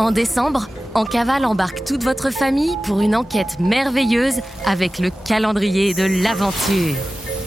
En décembre, En Cavale embarque toute votre famille pour une enquête merveilleuse avec le calendrier de l'aventure.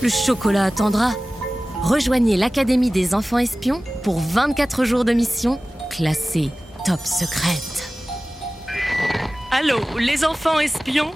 Le chocolat attendra. Rejoignez l'Académie des enfants espions pour 24 jours de mission classée top secrète. Allô, les enfants espions?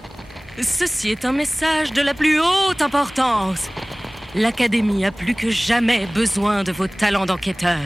Ceci est un message de la plus haute importance. L'Académie a plus que jamais besoin de vos talents d'enquêteur.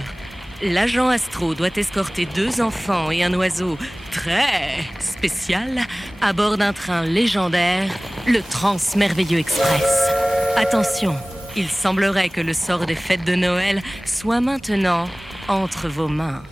L'agent Astro doit escorter deux enfants et un oiseau très spécial à bord d'un train légendaire, le Transmerveilleux Express. Attention, il semblerait que le sort des fêtes de Noël soit maintenant entre vos mains.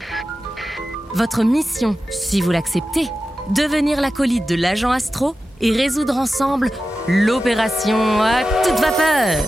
Votre mission, si vous l'acceptez, devenir l'acolyte de l'agent Astro et résoudre ensemble l'opération à toute vapeur.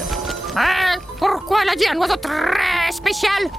Hein Pourquoi elle a dit un oiseau très spécial?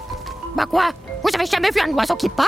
Quoi Vous avez jamais vu un oiseau qui parle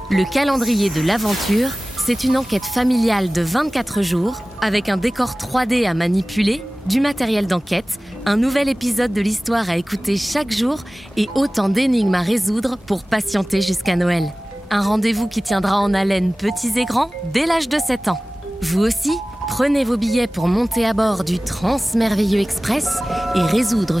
Le calendrier de l'aventure, c'est une enquête familiale de 24 jours avec un décor 3D à manipuler, du matériel d'enquête, un nouvel épisode de l'histoire à écouter chaque jour et autant d'énigmes à résoudre pour patienter jusqu'à Noël. Un rendez-vous qui tiendra en haleine petits et grands dès l'âge de 7 ans. Vous aussi, prenez vos billets pour monter à bord du Transmerveilleux Express et résoudre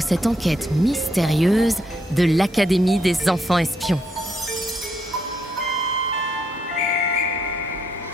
cette enquête mystérieuse de l'Académie des enfants espions.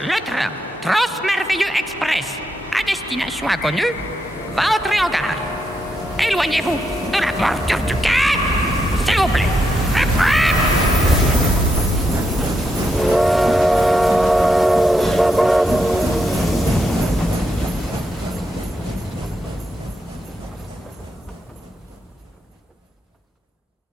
Le train Transmerveilleux Express à destination inconnue va entrer en gare. Éloignez-vous de la bordure du quai, s'il vous plaît.